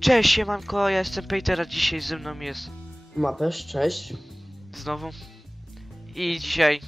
Cześć, siemanko, ja jestem Peter, a dzisiaj ze mną jest Mapesz, cześć. znowu. I dzisiaj...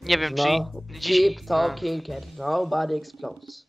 Nie wiem, No, czy... Dziś... keep talking and nobody explodes.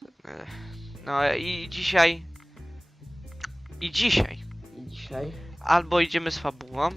No, i dzisiaj... I dzisiaj I dzisiaj albo idziemy z fabułą,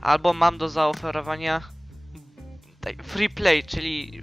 albo mam do zaoferowania tak, free play, czyli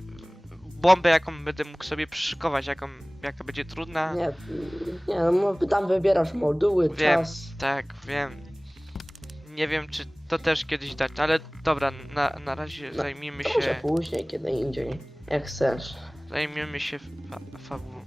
bombę, jaką będę mógł sobie przyszykować, jaką, jaka będzie trudna. Nie, nie, no tam wybierasz moduły, Wiem. czas. Tak, wiem. Nie wiem, czy to też kiedyś dać, ale dobra, na, na razie No, zajmijmy To może się, później, kiedy indziej. Jak chcesz. zajmiemy się fa fabułą.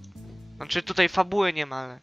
Znaczy tutaj fabuły nie ma, ale...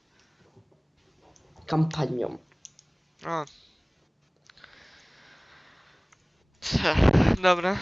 Kampanią. O. Dobra.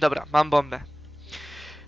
Dobra, mam bombę.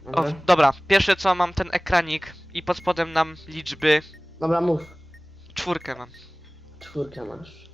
O, Dobra, dobra, pierwsze co mam ten ekranik i pod spodem nam liczby. Dobra mów. Czwórkę mam. Czwórkę masz.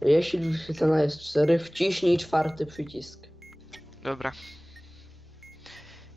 Jeśli wyświetlona jest 4, wciśnij czwarty przycisk. Dobra.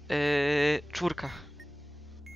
Yy, czwórka.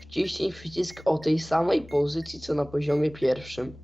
Wciśnij przycisk o tej samej pozycji, co na poziomie pierwszym.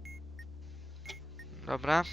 Dobra.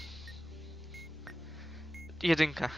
Jedynka.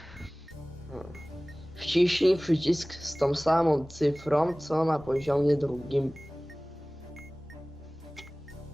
Wciśnij przycisk z tą samą cyfrą, co na poziomie drugim.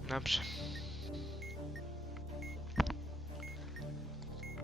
Dobrze.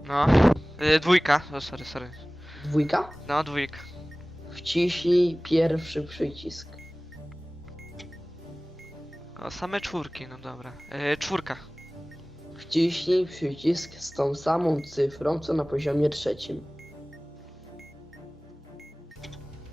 No. Yy, dwójka. O, sorry, sorry. Dwójka? No, dwójka. Wciśnij pierwszy przycisk. O, same czwórki, no dobra. Yy, czwórka. Wciśnij przycisk z tą samą cyfrą, co na poziomie trzecim.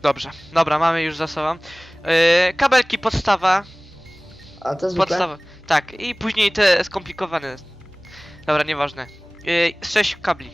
Dobrze. Dobra, mamy już za sobą. Yy, kabelki podstawa. A to zwykle? Podstawa. Tak, i później te skomplikowane. Dobra, nieważne. Yy, sześć kabli.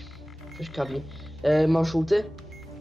Sześć kabli. E, masz żółty?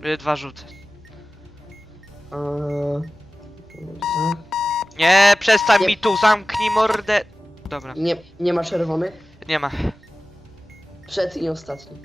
Yy, dwa rzuty. Eee, dobra. Nie, przestań Nie. mi tu, zamknij mordę. Dobra, nie, nie ma czerwony? nie ma. Przedni i ostatni.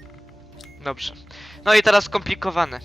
Dobrze. No i teraz skomplikowane.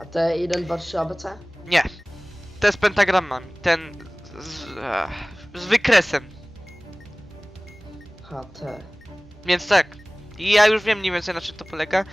A te 1, 2, 3 ABC? Nie. Te z pentagramami. Ten z, ech, z wykresem. HT. Więc tak. I ja już wiem mniej więcej na czym to polega.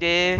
Yy,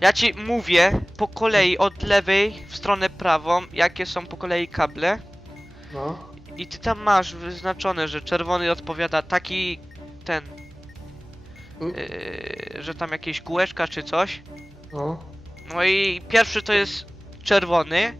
ja ci mówię po kolei od lewej w stronę prawą, jakie są po kolei kable. No. I ty tam masz wyznaczone, że czerwony odpowiada taki ten. Mm. Yy, że tam jakieś kółeczka czy coś. No. No i pierwszy to jest czerwony.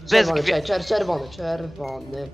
Bez Czerwony, gwie... czer, czer, czerwony, czerwony.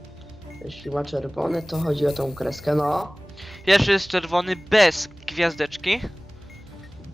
Jeśli ma czerwony, to chodzi o tą kreskę, no. Pierwszy jest czerwony bez gwiazdeczki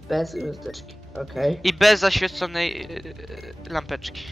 Bez gwiazdeczki. Okej, i bez zaświeconej yy, lampeczki.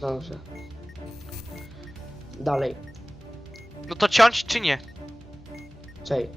dobrze. Dalej. No to ciąć czy nie? Czej.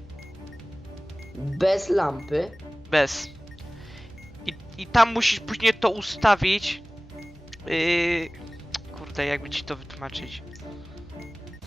Bez lampy. Bez. I, tam musisz później to ustawić. Yy... Kurde, jakby ci to wytłumaczyć.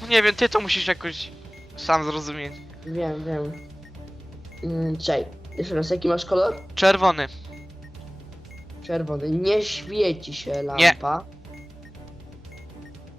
No nie wiem, ty to musisz jakoś sam zrozumieć. Wiem, wiem. Mm, czej. Jeszcze raz, jaki masz kolor? Czerwony. Czerwony. Nie świeci się lampa.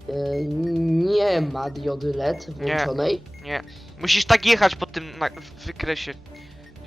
Y, nie ma diody LED włączonej. Nie. Musisz tak jechać po tym na, wykresie.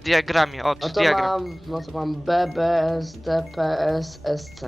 Diagramie, od No to diagram. mam, no to mam BBS, DPS, SC.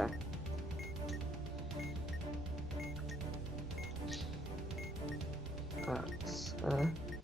A, C.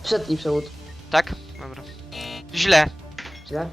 Przedni przewód, Tak? Dobra. Źle. źle?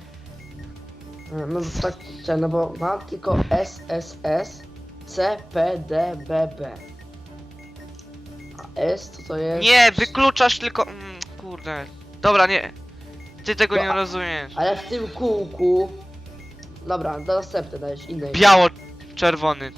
E, No to tak, czekaj, no bo mam tylko SSS, CPDBB. A S to to jest... Nie, wykluczasz tylko. Mm, kurde. Dobra, nie. Ty tego No, nie a- rozumiesz. Ale w tym kółku... Dobra, do następne dajesz innej. Biało-czerwony.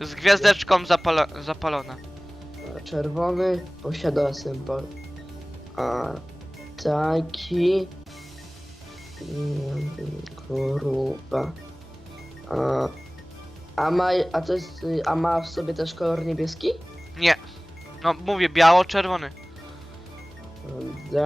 Z gwiazdeczką zapalo zapalona. Czerwony posiada symbol. A taki. mm, Gruba. A, a ma. A to jest. y, A ma w sobie też kolor niebieski? Nie. No mówię, biało-czerwony. D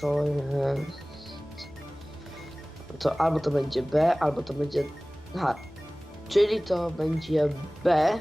to jest. To albo to będzie B, albo to będzie. Aha. Czyli to będzie B.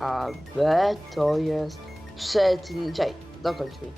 A B to jest Przetnij, czekaj, dokończ mi.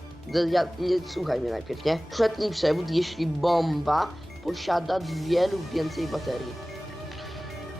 Ja, nie, słuchaj mnie najpierw, nie? Przetnij przewód, jeśli bomba posiada dwie lub więcej baterii.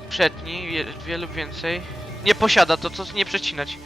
Przedni, wie- dwie lub więcej. Nie posiada, to co nie przecinać.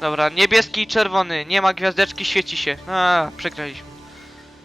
Dobra, niebieski i czerwony, nie ma gwiazdeczki, świeci się. A, przegraliśmy.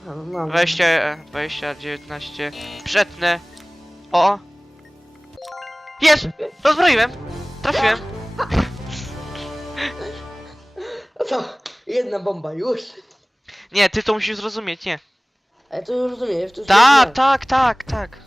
A, no, no. 20, e, 20, 19. Przetnę. O! Jest! Rozbroiłem! Trafiłem! No co? Jedna bomba, już. Nie, ty to musisz zrozumieć, nie. Ale to już rozumiem, to już Tak, zrozumiałem. tak, tak, tak.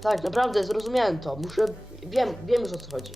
Tak, naprawdę, zrozumiałem to. Muszę, wiem, wiem już o co chodzi.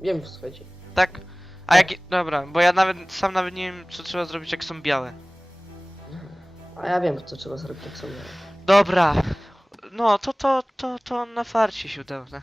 Wiem już o co chodzi. Tak. A Tak. jak. Dobra, bo ja nawet sam nawet nie wiem co trzeba zrobić jak są białe. A ja wiem, co trzeba zrobić, jak sobie. Dobra. No, to to to to na farcie się udało, ne?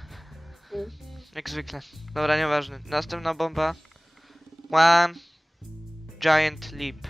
Mm. Jak zwykle. Dobra, nieważne. Następna bomba. One giant leap.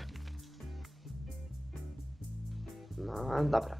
No, dobra.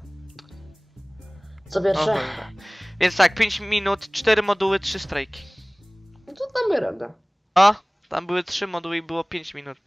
Co pierwsze? cholera. Więc tak, 5 minut, 4 moduły, 3 strajki. No to damy radę. O! Tam były 3 moduły i było 5 minut.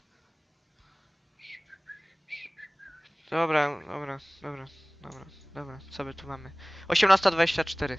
Dobra, dobra, dobra, dobra, dobra, co my tu mamy? 18.24.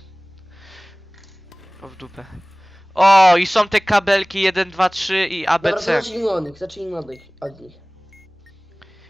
O w dupę. O, i są te kabelki 1, 2, 3 i Dobra, to ABC. zacznijmy od nich, zacznijmy od nich. Od nich.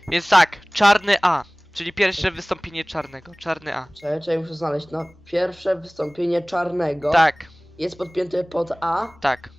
Więc tak, czarny A, czyli pierwsze wystąpienie czarnego, czarny A. Czekaj, czekaj, muszę znaleźć. No, pierwsze wystąpienie czarnego Tak, jest podpięte pod A, tak,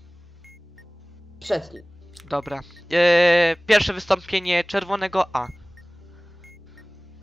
przetnij. dobra. Eee, pierwsze wystąpienie czerwonego A.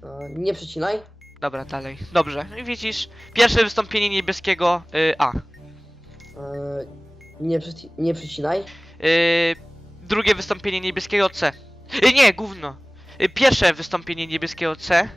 E, nie przecinaj. Dobra, dalej. Dobrze. No i widzisz, pierwsze wystąpienie niebieskiego y, A. E, nie, przeci- nie przecinaj. Y, drugie wystąpienie niebieskiego C. Y, nie, gówno. Y, pierwsze wystąpienie niebieskiego C.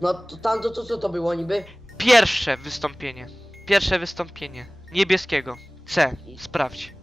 No to tam to, to co to było niby? Pierwsze wystąpienie. Pierwsze wystąpienie niebieskiego C. Sprawdź.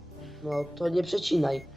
No to nie przecinaj.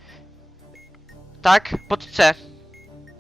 Tak? Pod C.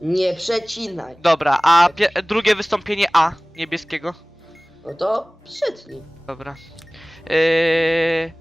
Nie przecinaj. Dobra, a pie- drugie wystąpienie A niebieskiego. No to przetnij. Dobra. Yy...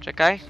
Czekaj.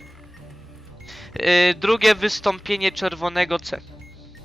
Yy, drugie wystąpienie czerwonego C.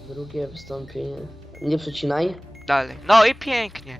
Drugie wystąpienie. Nie przecinaj. Dalej. No i pięknie.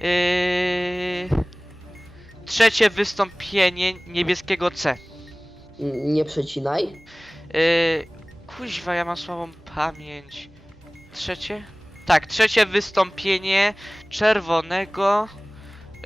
Yy... Trzecie wystąpienie niebieskiego C. N- Nie przecinaj. Yy... Kuźwa, ja mam słabą pamięć. Trzecie? Tak, trzecie wystąpienie czerwonego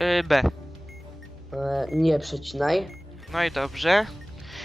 yy, B. E, nie przecinaj. No i dobrze.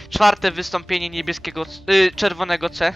Czwarte wystąpienie niebieskiego, c- yy, czerwonego C. E,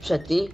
przetnij.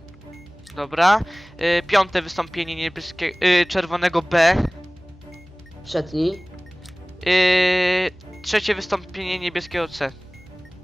Dobra. Yy, piąte wystąpienie niebieskiego, czerwonego B. Przetnij. Yy, trzecie wystąpienie niebieskiego C.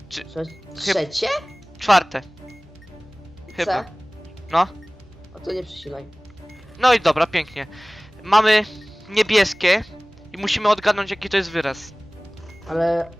Prze trzecie? Czwarte. Chyba. C. No. A to nie przecinaj. No i dobra, pięknie. Mamy niebieskie i musimy odgadnąć jaki to jest wyraz. Ale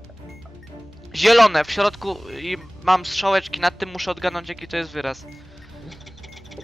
Zielone w środku i mam strzałeczki nad tym, muszę odgadnąć jaki to jest wyraz.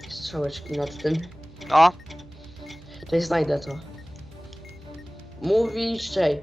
strzałeczki nad tym. O, Tutaj znajdę to. Mówisz, czej.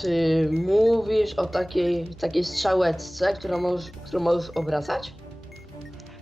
Czy mówisz o takiej, takiej strzałeczce, którą możesz, którą możesz obracać?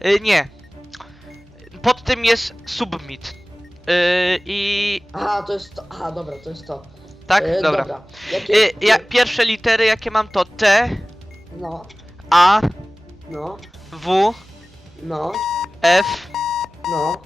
yy, nie. Pod tym jest submit. Yy, I Aha, to jest to. Aha, dobra, to jest to. tak, E, dobra. Jakie, Yy, ja, pierwsze litery jakie mam to T, No, A, no, W, no, F, no,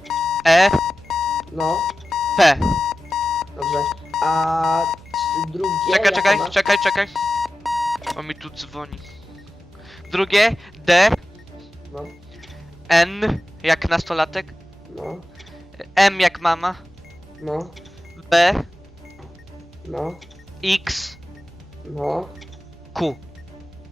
E, no. P. Dobrze. A c- drugie. Czekaj, jakie czekaj, masz? czekaj, czekaj. O mi tu dzwoni. Drugie D, No, N jak nastolatek, no, M jak mama, no, B, no, X, no. Q.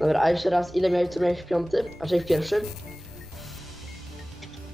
Dobra, a jeszcze raz, ile miałeś, co miałeś w piątym? A czyli w pierwszym?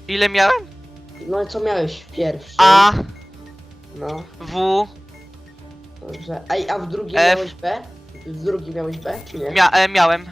Ile miałem? No, co miałeś w pierwszym? A, No, W, dobrze. A, a w drugim F. miałeś B? W drugim miałeś B, czy nie? mia e, miałem.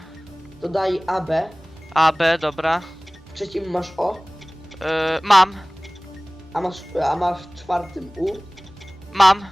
To daj AB. A, B, dobra. W trzecim masz O. E, mam, A masz, a masz w czwartym U. mam.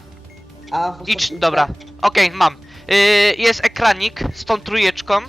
A w I ostatnim cz- dobra, okej, mam. E, jest ekranik z tą trójeczką.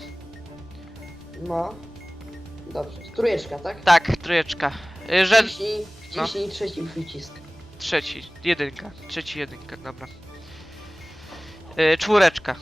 No. Dobrze, Trójeczka, tak? Tak, trójeczka. Y, Że... Wciśnij, no. wciśnij trzeci przycisk. Trzeci, jedynka. Trzeci, jedynka, dobra. Y, czwóreczka.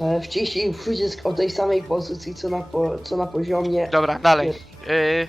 E, Wciśnij przycisk o tej samej pozycji, co na, po, co na poziomie Dobra, dalej. Y,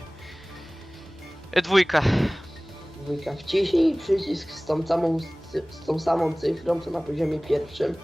y, dwójka. dwójka. Wciśnij przycisk z tą samą, z tą samą cyfrą, co na poziomie pierwszym.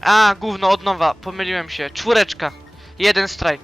A, gówno, od nowa, pomyliłem się. Czwóreczka. Jeden strajk.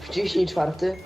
Wciśnij czwarty.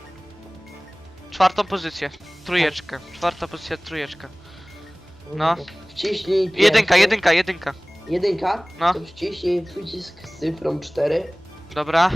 Czwartą pozycję. Trójeczka. Czwarta pozycja, trójeczka. No. Wciśnij pierwszy. Jedynka, jedynka, jedynka. Jedynka? No. To wciśnij przycisk z cyfrą 4. Dobra.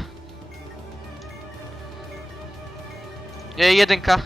Y, jedynka.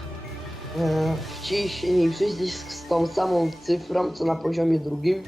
E, wciśnij przycisk z tą samą cyfrą, co na poziomie drugim.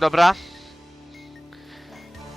Dobra.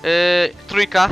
Y, trójka.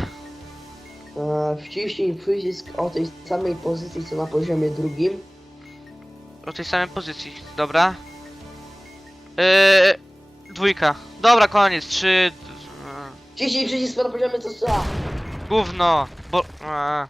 E, wciśnij przycisk o tej samej pozycji, co na poziomie drugim. O tej samej pozycji. Dobra. Yy, dwójka. Dobra, koniec. Trzy. d- Wciśnij przycisk na poziomie co co. Gówno. Bo. A.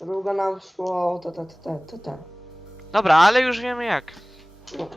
Druga nam szło, ta ta ta ta ta ta. Dobra, ale już wiemy jak. No.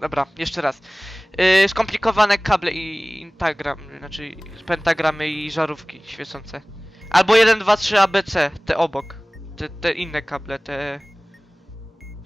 Dobra, jeszcze raz. Yy, skomplikowane kable i pentagram, znaczy pentagramy i żarówki świecące. Albo 1, 2, 3 ABC, te obok. Te, te inne kable, te.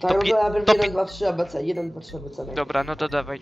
To pi- to ja bym to pi- 1, 2, 3 ABC, 1, 2, 3 ABC. najpierw. Dobra, no to dawaj.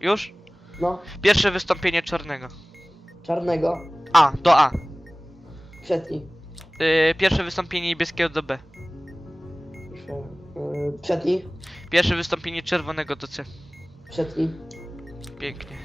Już? No, Pierwsze wystąpienie czarnego. czarnego, A, do A. przedni. Yy, pierwsze wystąpienie niebieskiego do B. Yy, przedni, Pierwsze wystąpienie czerwonego do C. przedni. Pięknie.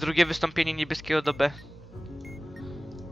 Drugie wystąpienie niebieskiego do B.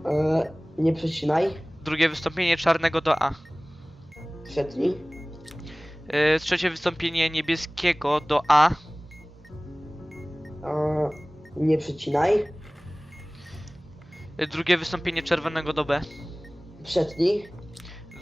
Yy, nie przecinaj, Drugie wystąpienie czarnego do A. przedni. Yy, trzecie wystąpienie niebieskiego do A. Yy, nie przecinaj, Yy, drugie wystąpienie czerwonego do B. przedni.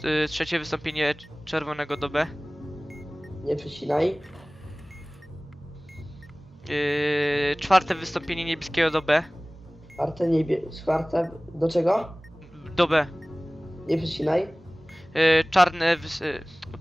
Yy, trzecie wystąpienie cz- czerwonego do B. Nie przecinaj, Yy, czwarte wystąpienie niebieskiego do B. czwarte, niebie... czwarte, do czego? Do B. Nie przecinaj. Yy, czarne. Wys-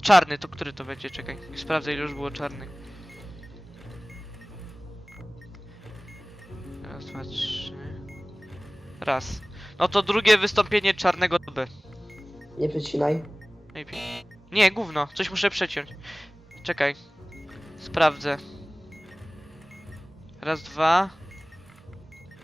czarny to który to będzie? Czekaj. Sprawdzę ile już było czarnych. Raz, dwa, trzy. Raz. No to drugie wystąpienie czarnego do B. Nie. Maybe. Nie, gówno. Coś muszę przeciąć. Czekaj. Sprawdzę. Raz, dwa.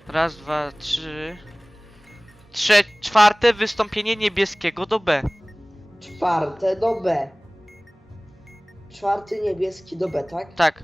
Raz, dwa, trzy. Trze czwarte wystąpienie niebieskiego do B. Czwarte do B. Czwarty niebieski do B, tak? Tak.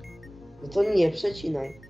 No to nie przecinaj.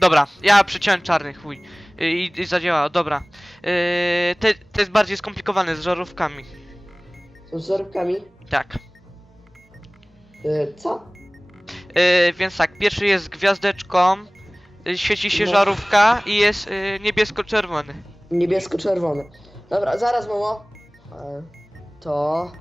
Dobra, ja przeciąłem czarny, chuj. I, i zadziałało, dobra. Yy, te, te jest bardziej skomplikowane z żarówkami. Z wzorkami. Tak. Yy, co? Yy, więc tak, pierwszy jest gwiazdeczką. y, Świeci się No. żarówka i jest y, niebiesko-czerwony. Niebiesko-czerwony. Dobra, zaraz, mamo. E, to.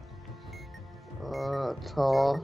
To.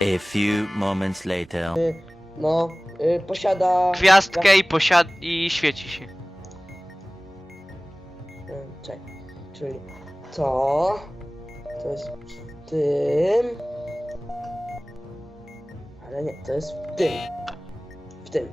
A few moments later. No. Y, posiada. Gwiazdkę i posiad... i świeci się. Y, czekaj. Czyli to. To jest w tym. Ale nie, to jest w tym. W tym.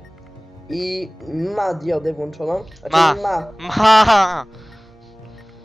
I ma diodę włączoną. Znaczy Ma. ma. Ma.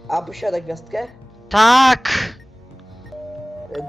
A posiada gwiazdkę? Tak!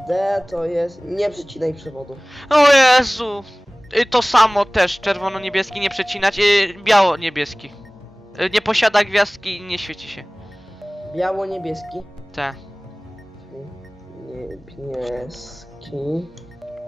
D to jest. Nie przecinaj przewodu. O Jezu! Y, To samo też, czerwono-niebieski nie przecinać, y, biało-niebieski. Y, Nie posiada gwiazdki i nie świeci się. Biało-niebieski. Te. Niebieski.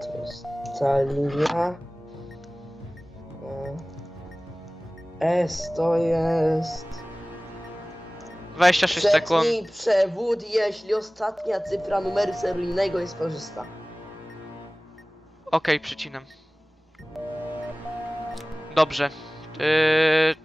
To jest ta linia. E, S to jest. 26 sekund. Przetnij przewód, jeśli ostatnia cyfra numeru seryjnego jest parzysta. Okej, przycinam. Dobrze. Yy,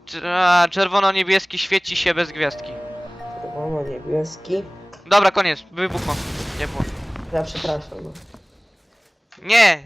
cz- a, czerwono-niebieski świeci się bez gwiazdki. Czerwono-niebieski. Dobra, koniec. Wybuchło. Nie było. Ja przepraszam. No. Nie!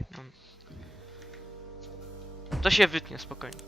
To się wytnie spokojnie.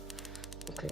Okej.